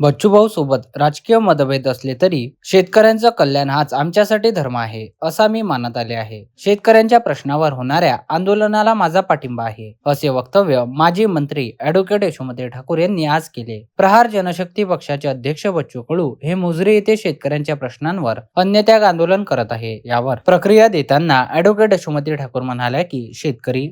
बच्चूभाऊ सोबत राजकीय मतभेद असले तरी शेतकऱ्यांचं कल्याण हाच आमच्यासाठी धर्म आहे असा मी मानत आले आहे. शेतकऱ्यांच्या प्रश्नावर होणाऱ्या आंदोलनाला माझा पाठिंबा आहे असे वक्तव्य माजी मंत्री अॅडव्होकेट यशोमती ठाकूर यांनी आज केले. प्रहार जनशक्ती पक्षाचे अध्यक्ष बच्चू कडू हे मुजरे येथे शेतकऱ्यांच्या प्रश्नांवर अन्यत्याग आंदोलन करत आहे यावर प्रक्रिया देताना अॅडव्होकेट यशोमती ठाकूर म्हणाल्या की शेतकरी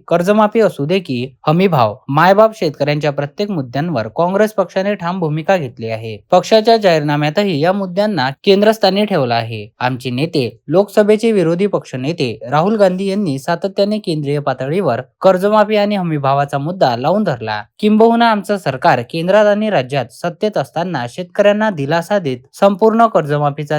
कर्जमाफी असू दे की हमी भाव मायबाप शेतकऱ्यांच्या प्रत्येक मुद्द्यांवर काँग्रेस पक्षाने ठाम भूमिका घेतली आहे. पक्षाच्या जाहीरनाम्यातही या मुद्द्यांना केंद्रस्थानी ठेवलं आहे. आमचे नेते लोकसभेचे विरोधी पक्ष नेते राहुल गांधी यांनी सातत्याने केंद्रीय पातळीवर कर्जमाफी आणि हमीभावाचा मुद्दा लावून धरला. किंबहुना आमचं सरकार केंद्रात आणि राज्यात सत्तेत असताना शेतकऱ्यांना दिलासा देत संपूर्ण कर्जमाफीचा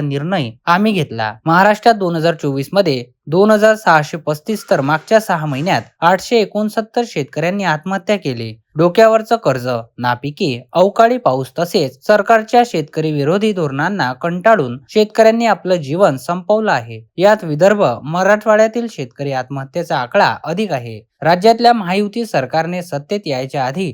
निर्णय आम्ही घेतला. महाराष्ट्रात दोन हजार चोवीसमध्ये दोन हजार सहाशे पस्तीस तर मागच्या सहा महिन्यात आठशे एकोणसत्तर शेतकऱ्यांनी आत्महत्या केली. डोक्यावरचं कर्ज नापिके अवकाळी पाऊस तसेच सरकारच्या शेतकरी विरोधी धोरणांना कंटाळून शेतकऱ्यांनी आपलं जीवन संपवलं आहे. यात विदर्भ मराठवाड्यातील शेतकरी आत्महत्येचा आकडा अधिक आहे. राज्यातल्या महायुती सरकारने सत्तेत यायच्या आधी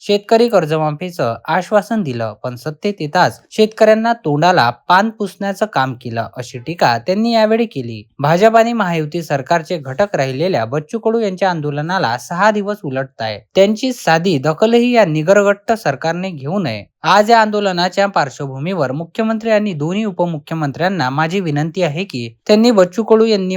शेतकरी कर्जमाफीचं आश्वासन दिलं पण सत्तेत येताच शेतकऱ्यांना तोंडाला पान पुसण्याचं काम केलं अशी टीका त्यांनी यावेळी केली. भाजप आणि महायुती सरकारचे घटक राहिलेल्या बच्चू कडू यांच्या आंदोलनाला सहा दिवस उलटताय त्यांची साधी दखलही या निगरगट्ट सरकारने घेऊ नये. आज या आंदोलनाच्या पार्श्वभूमीवर मुख्यमंत्री आणि दोन्ही उपमुख्यमंत्र्यांना माझी विनंती आहे की त्यांनी बच्चू कडू यांनी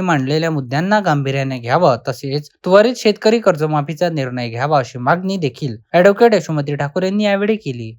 मांडलेल्या मुद्द्यांना गांभीर्याने घ्यावं तसेच त्वरित शेतकरी कर्जमाफीचा निर्णय घ्यावा अशी मागणी देखील अॅडव्होकेट यशोमती ठाकूर यांनी यावेळी केली.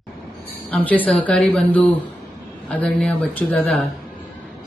आमचे सहकारी बंधू आदरणीय बच्चूदादा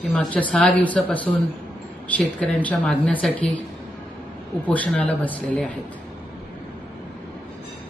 हे मागच्या सहा दिवसापासून शेतकऱ्यांच्या मागण्यासाठी उपोषणाला बसलेले आहेत.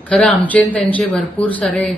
खरं आमचे त्यांचे भरपूर सारे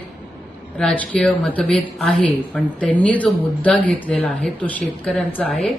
राजकीय मतभेद आहे पण त्यांनी जो मुद्दा घेतलेला आहे तो शेतकऱ्यांचा आहे.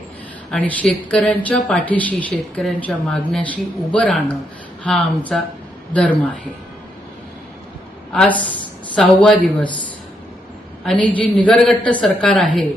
आणि शेतकऱ्यांच्या पाठीशी शेतकऱ्यांच्या मागण्याशी उभं राहणं हा आमचा धर्म आहे. आज सहावा दिवस आणि जी निगरगट्ट सरकार आहे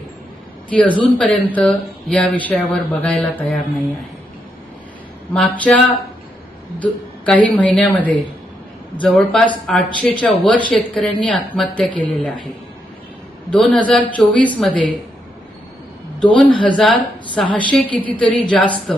ती अजूनपर्यंत या विषयावर बघायला तयार नाही आहे. मागच्या द- काही महिन्यामध्ये जवळपास आठशेच्या वर शेतकऱ्यांनी आत्महत्या केलेल्या आहे. दोन हजार चोवीसमध्ये दोन हजार सहाशे कितीतरी जास्त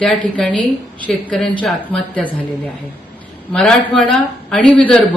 त्या ठिकाणी शेतकऱ्यांच्या आत्महत्या झालेल्या आहे. मराठवाडा आणि विदर्भ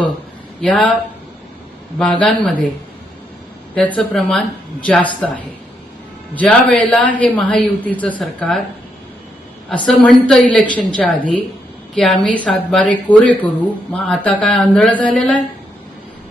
या भागांमध्ये त्याचं प्रमाण जास्त आहे. ज्या वेळेला हे महायुतीचं सरकार असं म्हणतं इलेक्शनच्या आधी की आम्ही सातबारे कोरे करू. मग आता काय आंधळ झालेला आहे?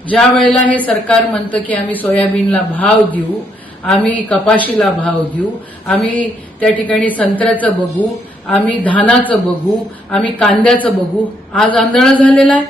ज्या वेळेला हे सरकार म्हणतं की आम्ही सोयाबीनला भाव देऊ आम्ही कपाशीला भाव देऊ आम्ही त्या ठिकाणी संत्र्याचं बघू आम्ही धानाचं बघू आम्ही कांद्याचं बघू आज आंधळ झालेला आहे?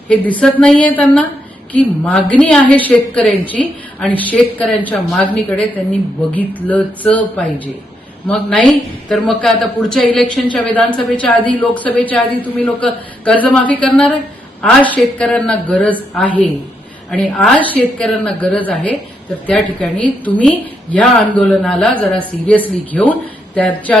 हे दिसत नाहीये त्यांना की मागणी आहे शेतकऱ्यांची आणि शेतकऱ्यांच्या मागणीकडे त्यांनी बघितलंच पाहिजे. मग नाही तर मग काय आता पुढच्या इलेक्शनच्या विधानसभेच्या आधी लोकसभेच्या आधी तुम्ही लोक कर्जमाफी करणार आहे? आज शेतकऱ्यांना गरज आहे. आणि आज शेतकऱ्यांना गरज आहे तर त्या ठिकाणी तुम्ही या आंदोलनाला जरा सिरियसली घेऊन त्याच्या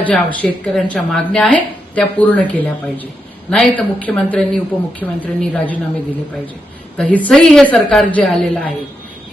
ज्या शेतकऱ्यांच्या मागण्या आहेत त्या पूर्ण केल्या पाहिजे. नाही तर मुख्यमंत्र्यांनी उपमुख्यमंत्र्यांनी राजीनामे दिले पाहिजे. तर हिचही हे सरकार जे आलेलं आहे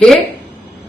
हे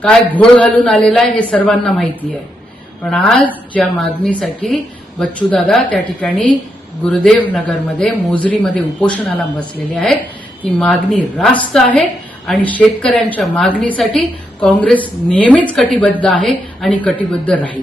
काय घोळ घालून आलेलं आहे हे सर्वांना माहिती आहे. पण आज ज्या मागणीसाठी बच्चूदादा त्या ठिकाणी गुरुदेव नगरमध्ये मोजरीमध्ये उपोषणाला बसलेले आहेत ती मागणी रास्त आहे आणि शेतकऱ्यांच्या मागणीसाठी काँग्रेस नेहमीच कटिबद्ध आहे आणि कटिबद्ध राहील.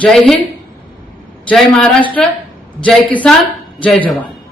जय हिंद जय महाराष्ट्र जय किसान जय जवान.